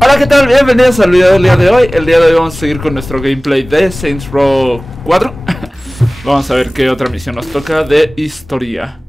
Hola, ¿qué tal? Bienvenidos al video del día de hoy. El día de hoy vamos a seguir con nuestro gameplay de Saints Row 4. vamos a ver qué otra misión nos toca de historia.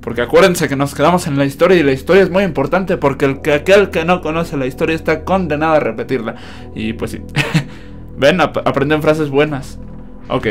Porque acuérdense que nos quedamos en la historia y la historia es muy importante porque el que, aquel que no conoce la historia está condenado a repetirla. Y pues sí. Ven, ap aprenden frases buenas. Ok.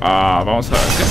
Ah, vamos a ver qué.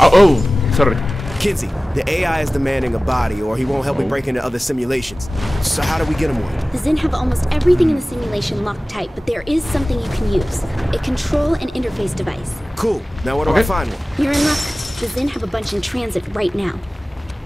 Oh, oh, sorry. Kinsey, the AI is demanding a body or he won't help me break into other simulations. So how do we get him one? The Zin have almost everything in the simulation locked tight, but there is something you can use. A control and interface device. Cool. Now where do Okay. I find one? You're in luck. The Zin have a bunch in transit right now.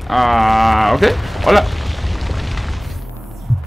Ah, ok. Hola.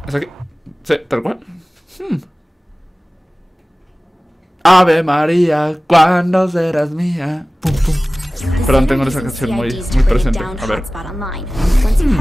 ¿Es aquí? Sí, tal cual. Hmm. Ave María, ¿cuándo serás mía? Pum, pum. Perdón, tengo esa canción muy- presente. A ver. Once the new.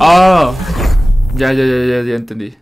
Ah, ya, ya, ya, ya, ya entendí.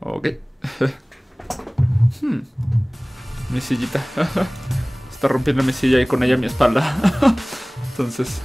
Ok. Hmm. Mi sillita. Está rompiendo mi silla y con ella mi espalda. Entonces,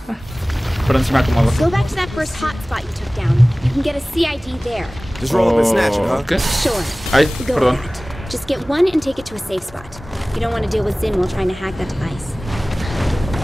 por encima acomodo. Go back to that first hotspot you took down. You can get a CID there. Just roll up and snatch it, huh? Ok. Sure. Ay, Go perdón. with that. Just get one and take it to a safe spot. You don't want to deal with Zin while trying to hack that device.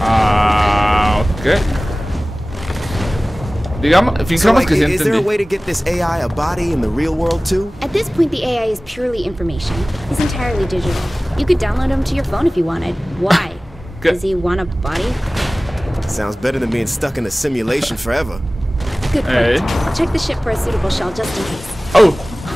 Ah, ok. Digamos, So, fijamos like, que sí is there a way to get this AI a body in the real world too? At this point, the AI is purely information. He's entirely digital. You could download him to your phone if you wanted. Why? Good. Does he want a body? Sounds better than being stuck in a simulation forever. Good point. Hey. I'll check the ship for a suitable shell just in case. Oh,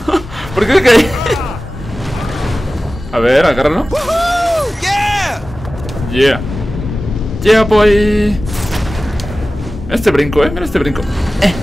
¿por qué caí? A ver, agárralo. Yeah! Yeah. Yeah, boy. Este brinco, eh. Mira este brinco. Eh.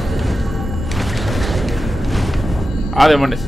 Ah, demonios.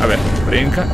A ver, brinca.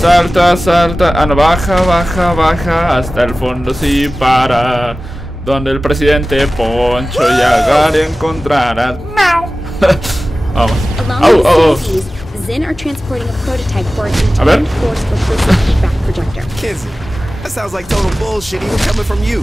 Salta, salta. Ah, no, baja, baja, baja. Hasta el fondo sí para. Donde el presidente Poncho y Agar encontrarán. Vamos. Along Oh, with oh, oh. Zin are transporting a prototype for a A ver. contained force propulsive feedback projector. Kinsey, that sounds like total bullshit even coming from you.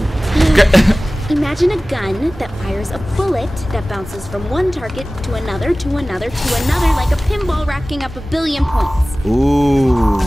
¿Qué? Imagine a gun that fires a bullet that bounces from one target to another to another to another like a pinball racking up a billion points. Ooh.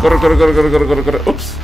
Corre, corre, corre, corre, corre, corre, corre. Ups.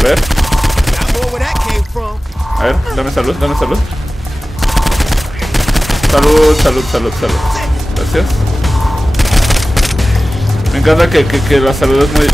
A ver, a ver, dame salud, dame salud. Salud, salud, salud, salud. Gracias. Me encanta que, que, que la salud es muy...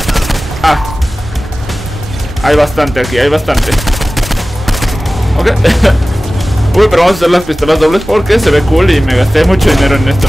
Ah. Hay bastante aquí, hay bastante. Ok. Uy, pero vamos a hacer las pistolas dobles porque se ve cool y me gasté mucho dinero en esto.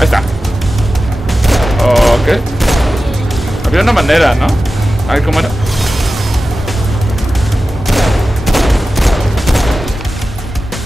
Ahí está. Ok. Había una manera, ¿no? Ay, ¿cómo era?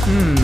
Hmm.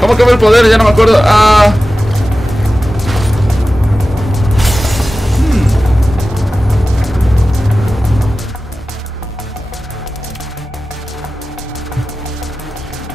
¿Cómo cambia el poder? Ya no me acuerdo. Ah.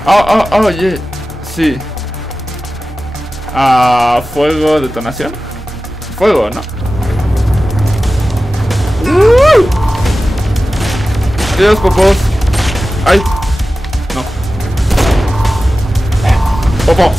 Oh, oh, oh, yeah. Sí. Ah, fuego, detonación. Fuego, ¿no? Dios, popos. Ay. No. Popo.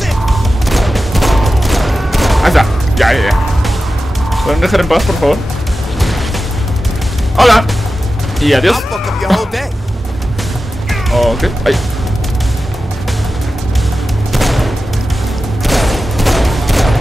Ahí está. Ya, ya, ya. ¿Pueden dejar en paz, por favor? Hola. Y adiós. Ok. Ay.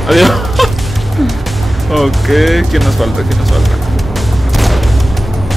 Adiós. ok, ¿quién nos falta? ¿Quién nos falta?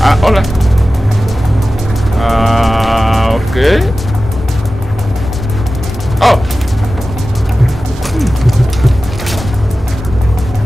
Ah, hola. Ah, ok. Oh,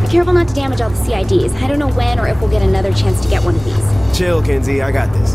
Be careful not to damage all the CIDs. I don't know when or if we'll get another chance to get one of these. Chill, Kinsey, I got this.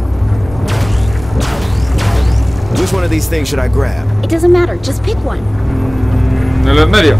Which one of these things should I grab? It doesn't matter, just pick one. en el medio.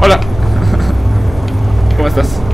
Hola. ¿Cómo estás?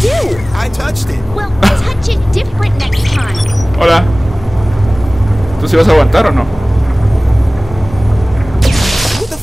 What did you do? I touched it. Well, touch it different next time. Hola. ¿Tú sí vas a aguantar o no?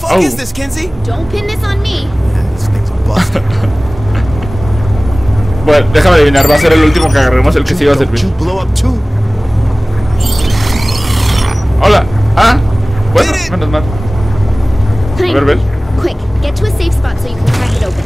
heck Oh. is this, Kinsey? Don't pin this on me. Things busted. Bueno, déjame adivinar, va a ser el último que agarremos, el que sí va a servir. you blow up too? Hola. Ah, bueno, menos mal. Honey, ver, ven. quick, get to a safe spot so you can crack it open.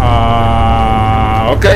Ah, ok.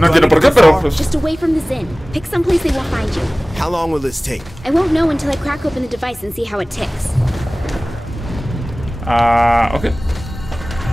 No entiendo por qué, pero. Just away from the Zin. Pick some place they won't find you. How long will this take? I won't know until I crack open the device and see how it ticks. Ah, ok.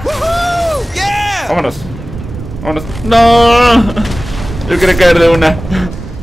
Woohoo! Yeah! Vámonos. Vámonos. No. Yo quería caer de una.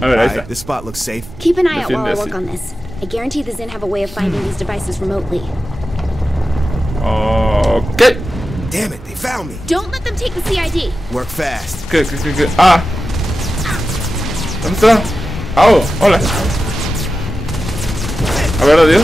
A ver, ahí Alright, está. this spot looks safe. Keep an eye out while I work on this. I guarantee the Zin have a way of finding these devices remotely. Ok. Damn it, they found me. Don't let them take the CID. Work fast. ¿Qué, qué, qué, qué? Ah. ¿Dónde está? Oh, hola. A ver, adiós.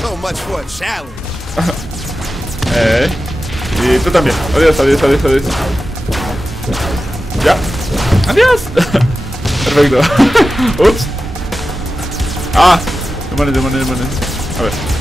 So much for a challenge. Eh. Y tú también. Adiós, adiós, adiós, adiós. Ya. Adiós. Perfecto. Ups. Ah. Demonios, demonios, demonios. A ver.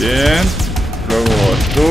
Bien. Luego tú.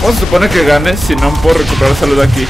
¿Cómo se supone que gane si no puedo recuperar salud aquí?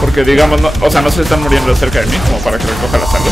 Porque digamos, no, o sea, no se están muriendo cerca de mí como para que recoja la salud.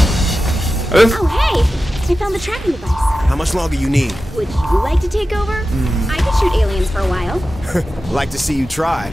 Adiós. Oh, hey! I found the tracking device. How much longer you need? Would you like to take over? I could shoot aliens for a while. Like to see you try.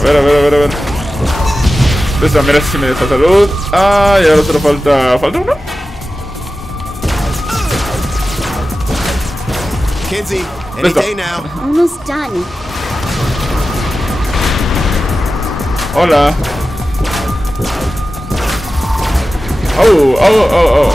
A ver, a ver, a ver, a ver. Listo, mira si me deja salud. Ah, y ahora solo falta. ¿Falta uno? Kinsey, any Listo. day now. Almost done. Hola. Oh, oh, oh, oh,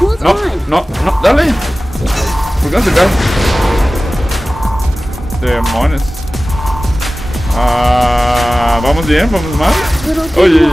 oh. No, no, no, dale. ¿Por qué no se cae? Demonios. Ah, vamos bien, vamos mal. Oye.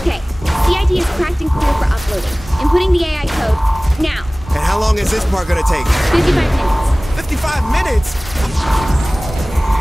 Okay, CID is cracked and clear for uploading. Inputting the AI code now. And how long is this part gonna take? 55 minutes. 55 minutes?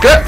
¿Qué?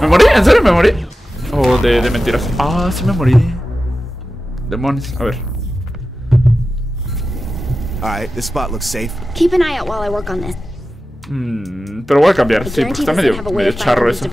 ¿Me morí? ¿En serio me morí? Oh, de, de mentiras. Ah, sí me morí. Demonios. A ver. Alright, this spot looks safe. Keep an eye out while I work on this. Mm, pero voy a cambiar, sí, porque está medio, medio charro eso.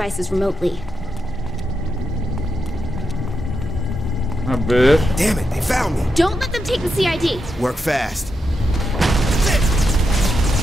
A ver. Damn it, they found me. Don't let them take the CID. Work fast.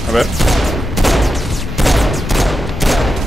A ver.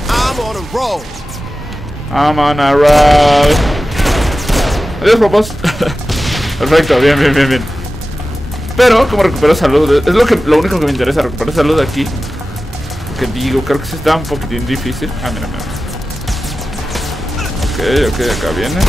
I'm on a roll. I'm on a roll. Adiós, papás. Perfecto, bien, bien, bien, bien. Pero, como recupero salud, es lo, que, lo único que me interesa, recuperar salud aquí. Que digo, creo que sí está un poquitín difícil. Ah, mira, mira. Ok, ok, acá viene.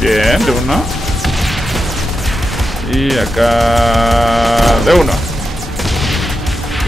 Bien, de uno. Y acá... De uno.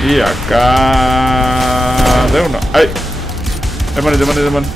Y acá... De uno. ¡Ay! Demonios, demonios, demonios.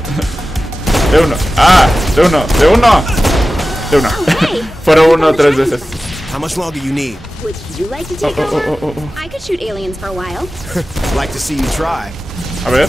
De uno. ¡Ah! De uno, de uno. De uno. hey! Fueron uno tres veces. How much longer you need? Would you like to take Oh, oh, over? oh, oh, oh. I could shoot aliens for a while. Like to see you try. A ver.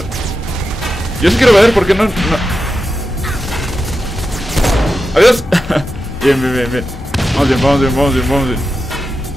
Yo sí quiero ver, ¿por qué no? no? Adiós. bien, bien, bien, bien. Vamos bien, vamos bien, vamos bien, vamos bien.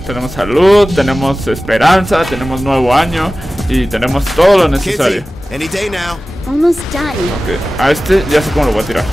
Tenemos salud, tenemos esperanza, tenemos nuevo año y tenemos todo lo necesario. Kinsey, any day now. Almost done. Ok, A este ya sé cómo lo voy a tirar.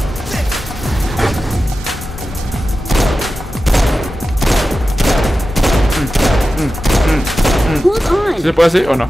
Se puede así o no?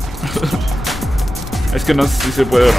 es que no sé si se puede o no.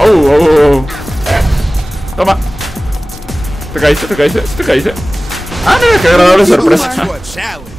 Oh, oh, oh, oh. Toma. ¿Te caíste? ¿Te caíste? ¿Sí ¿Te caíste? Ah, mira, qué agradable So sorpresa. much for a challenge.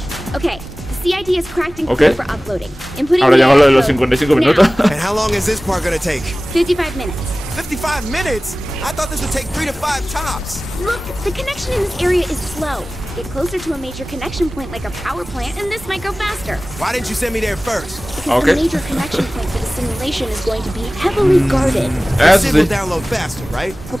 Okay, the CID is cracked and Okay. clear for uploading. Inputting Ahora llegó lo de los code 55 now. minutos. And how long is this part gonna take? 55 minutes. 55 minutes? I thought this would take three to five tops. Look, the connection in this area is slow. Get closer to a major connection point like a power plant, and this might go faster. Why didn't you send me there first? Because Okay. the major connection point for the simulation is going to be heavily guarded. Eso Sid will download faster, right? Well,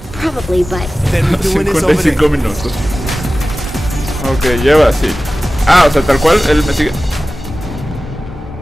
probably, but Then we're doing this over there. minutos. Ok, lleva así. Ah, o sea, tal cual, él me sigue.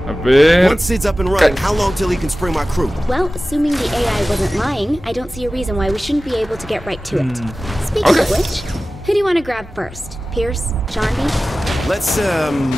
A ver. Once Sid's up and running, how long till he can spring my crew? Well, assuming the AI wasn't lying, I don't see a reason why we shouldn't be able to get right to it. Speaking Okay. of which, who do you want to grab first? Pierce? Shondi? Let's, um,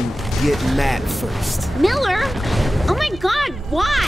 get Matt first. Miller? Oh my god, why?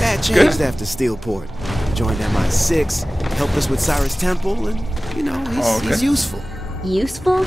That changed after Steelport. Joined MI6, helped us with Cyrus Temple, and, you know, he's, Oh, okay. he's useful. Useful?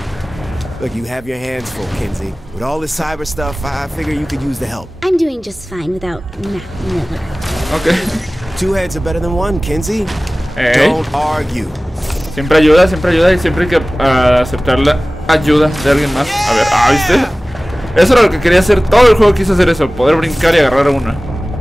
Look, you have your hands full, Kinsey. With all this cyber stuff, I figure you could use the help. I'm doing just fine without Matt Miller. Ok. Two heads are better than one, Kinsey. Ey, Don't argue. Siempre ayuda, siempre ayuda y siempre hay que ah, aceptar la ayuda de alguien más. A ver, ah, ¿viste? Eso era lo que quería hacer. Todo el juego quiso hacer eso. Poder brincar y agarrar a una.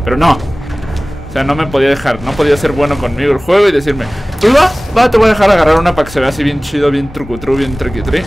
Pero no. O sea, no me podía dejar. No podía ser bueno conmigo el juego y decirme, pues va, va, te voy a dejar agarrar una para que se vea así bien chido, bien trucutru, bien triquitri.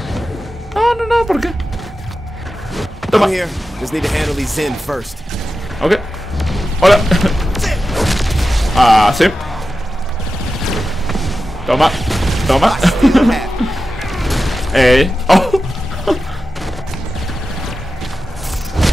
No, no, no, ¿por qué? Toma. Ok. Hola. Ah, sí. Toma. Toma. Ey. Oh.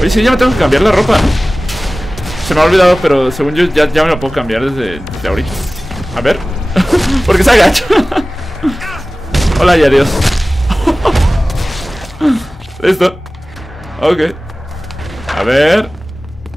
Oye, sí, ya me tengo que cambiar la ropa. Se me ha olvidado, pero según yo ya, ya me la puedo cambiar desde, desde ahorita. A ver. Porque se agacha. Hola y adiós. Listo. Ok. A ver.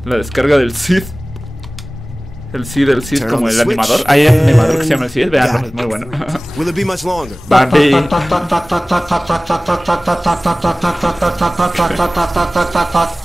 La descarga del Sith. El Sith, el Turn como el animador. Hay un animador que se llama el. Veanlo, es muy bueno. Will it be much longer? Bambi.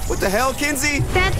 What the hell, Kinsey? That's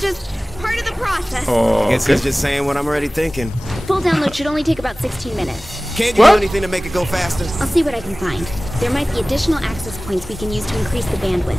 just part of the process. Oh, Guess ok. he's just saying what I'm already thinking. Full download should only take about 16 minutes. Can't you What? do anything to make it go faster? I'll see what I can find. There might be additional access points we can use to increase the bandwidth.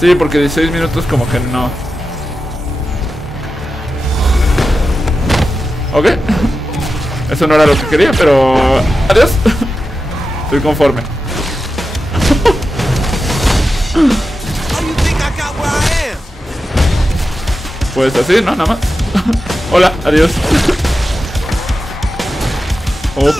Sí, porque 16 minutos como que no. Ok. Eso no era lo que quería, pero... Adiós. Estoy conforme. Pues así, ¿no? Nada más. Hola, adiós. Ok.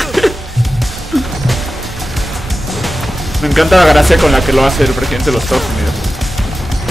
Me encanta la gracia con la que lo hace el presidente de los Estados Unidos.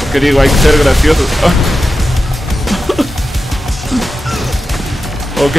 Porque digo, hay que ser graciosos. Ok.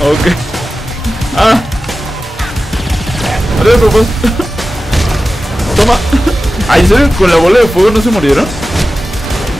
Ok. Ah. Adiós, papás. Toma. Ay, ¿en serio? ¿Con la bola de fuego no se murieron?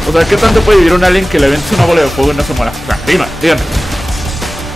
O sea, ¿qué tanto puede vivir un alien que le vence una bola de fuego y no se muera? Sea, dime, díganme.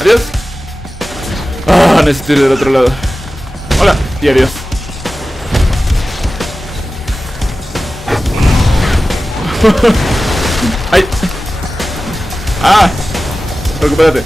Adiós. Ah, necesito ir del otro lado. Hola y adiós. ¡Ay! ¡Ah! Recupérate.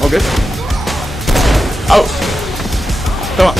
Ok. ¡Au! Toma.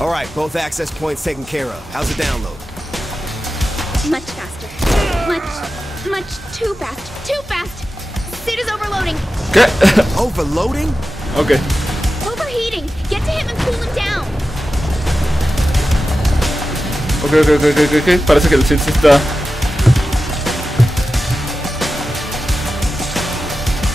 All right, both access points taken care of. How's the download? Much faster. Much, much too fast. Too fast! Sid is overloading. Okay. Overloading? ok. Overheating. Get to him and cool him down. Ok, ok, ok, ok, ok. Parece que el Sid sí está.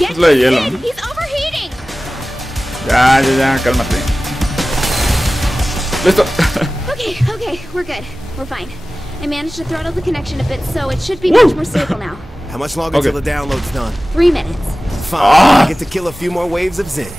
Es la de hielo. Ya, ya, ya, cálmate. Listo. Okay, okay, we're good. We're fine. I managed to throttle the connection a bit, so it should be much more stable now. How much longer Okay. till the download's done? Three minutes. Fine. Ah. I get to kill a few more waves of Zen.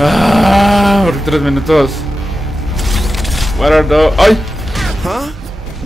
Ah, por tres minutos. What are the... ¡Ay! Huh?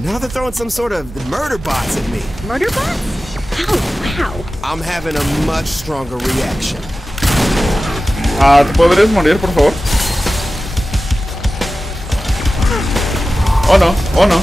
Now they're throwing some sort of murder bots at me. Murder bots? Oh, wow. I'm having a much stronger reaction. Ah, ¿podrías morir, por favor? Oh no, oh no.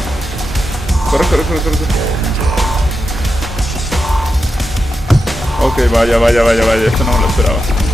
Corre, corre, corre. corre. Ok, vaya, vaya, vaya, vaya. Esto no me lo esperaba.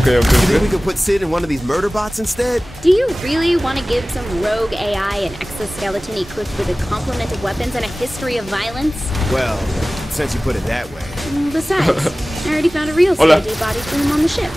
Ok, ok, You think we ok. could put Sid in one of these murder bots instead? Do you really want to give some rogue AI an exoskeleton equipped with a complement of weapons and a history of violence? Well, since you put it that way. Besides, I already found a real Hola. CID body for him on the ship.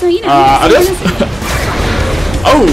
So, you know, Ah, he's adiós. ¡Oh!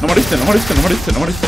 No moriste, no moriste, no moriste, no moriste.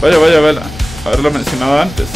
Vaya, vaya, vaya. Haberlo mencionado antes.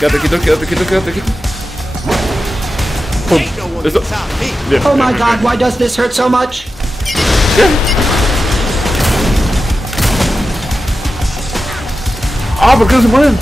Quédate quieto, quédate quieto, quédate quieto. Pum. Listo. Bien. Oh my god, why does this hurt so much? Ah, ¿por qué no se mueven?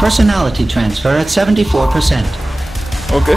Personality transfer at 74%. Ok,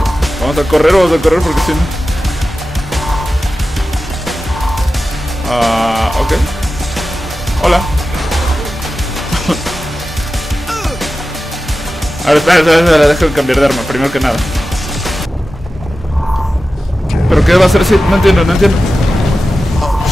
vamos a correr, vamos a correr porque si no. Ah, ok. Hola. A ver, espera, espera, espera, déjame cambiar de arma, primero que nada. ¿Pero qué va a hacer si? No entiendo, no entiendo. Oh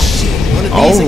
Oh.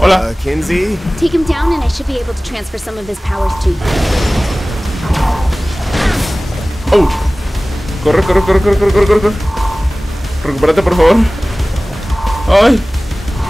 Hola. Uh, Kinsey? Take him down, and I should be able to transfer some of his powers to you. Oh. Corre, corre, corre, corre, corre, corre, corre, corre. Recupérate, por favor. Ay.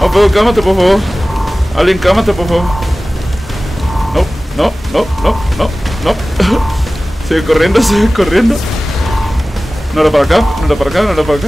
Oh, pero cámate, por favor. Alguien, cámate, por favor. No, no, no, no, no, no. Sigue corriendo, sigue corriendo. No era para acá, no era para acá, no era para acá.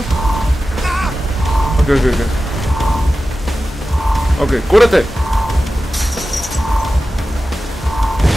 Ok, ok, ok. Ok, cúrate.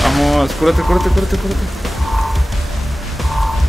Vamos, cúrate, cúrate, cúrate, cúrate.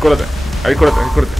Cúrate. Ahí cúrate, ahí cúrate.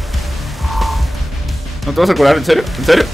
¿No te vas a curar? ¿En serio? ¿En serio?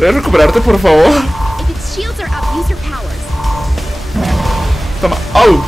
¿Podrías recuperarte, por favor? Toma. ¡Au!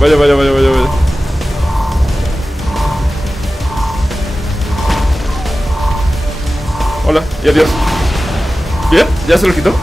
Vaya, vaya, vaya, vaya, vaya. Hola, y adiós. ¿Bien? ¿Ya se lo quitó?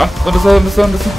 Ah, ¿dónde está? ¿Dónde está? ¿Dónde está?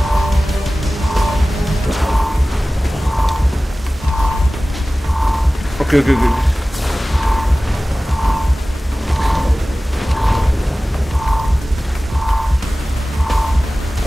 Ok, ok, ok.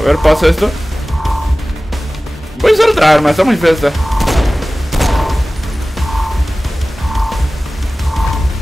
A ver, pasa esto. Voy a usar otra arma, está muy fea esta.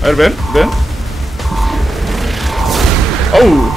A ver, ven, ven. Oh.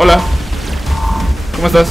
Hola. ¿Cómo estás?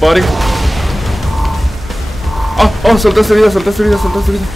Buddy. Oh, oh, soltaste vida, soltaste vida, soltaste vida.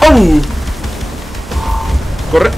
Oh. Corre.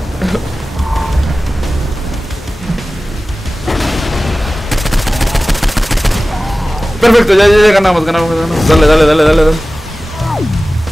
Perfecto, ya, ya, ya ganamos, ganamos, ganamos. Dale, dale, dale, dale, dale.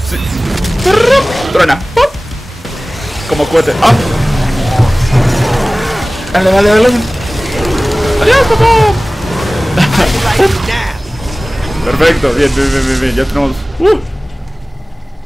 Sí. Truena. ¡Pop! Como cohete. ¡Ah! Dale, dale, dale. Adiós, papá. Perfecto, bien, bien, bien, bien, bien. Ya tenemos. ¡Uh!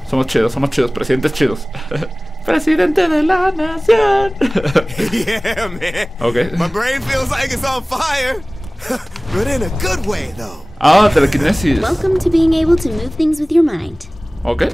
Somos chidos, somos chidos, presidentes chidos. Presidente de la nación. yeah, man. ok. My brain feels like it's on fire. but in a good way, though. Ah, telequinesis. Welcome to being able to move things with your mind. Ok.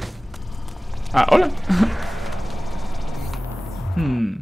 Ah, hola. hmm.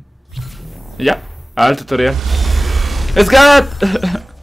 Ya. Ah, el tutorial. ¡Scat!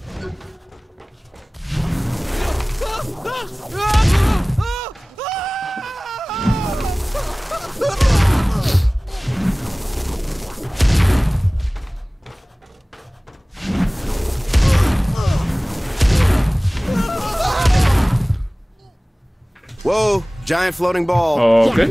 Whoa, giant floating ball. ok.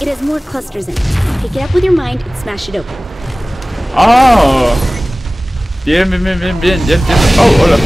It has more clusters in it. Pick it up with your mind and smash it open. Ah. Bien, bien, bien, bien, bien. Ya entiendo. Oh, hola.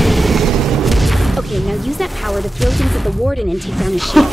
Okay, now use that power to throw things at the warden and take down his shield.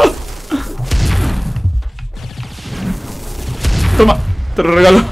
Toma, te lo regalo.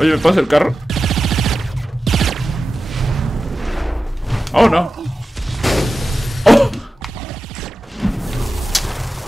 Oye, ¿me pasa el carro? Oh, no.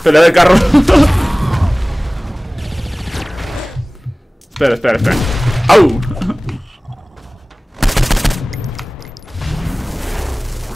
Pelea de carro. espera, espera, espera. ¡Au!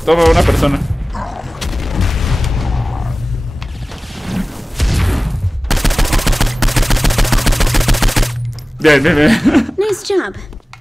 Toma una persona. Bien, bien, bien. nice job.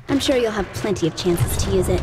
I'm sure you'll have plenty of chances to use it.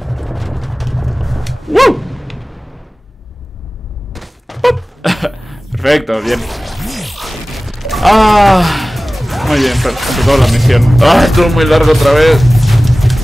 ¡Woo! ¡Pop! Perfecto, bien. Ah, muy bien, completó la misión. Ah, estuvo muy largo otra vez.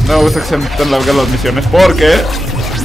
No me gusta que sean tan largas las misiones porque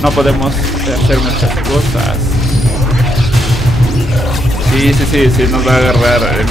no podemos hacer muchas cosas. Sí, sí, sí, sí, nos va a agarrar, eh,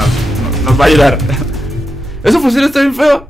nos va a ayudar. Eso fusil está bien feo.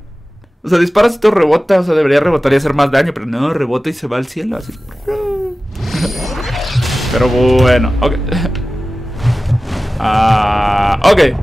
O sea, disparas y todo rebota, o sea, debería rebotar y hacer más daño, pero no, rebota y se va al cielo así. Pero bueno, ok. Ah, ok.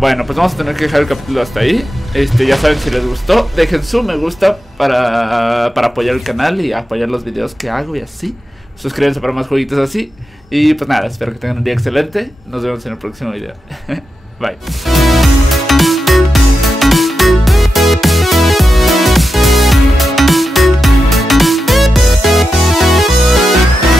Bueno, pues vamos a tener que dejar el capítulo hasta ahí. Este, ya saben si les gustó, dejen su me gusta para, para apoyar el canal y apoyar los videos que hago y así. Suscríbanse para más jueguitos así. Y pues nada, espero que tengan un día excelente. Nos vemos en el próximo video. Bye.